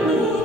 Hallelujah.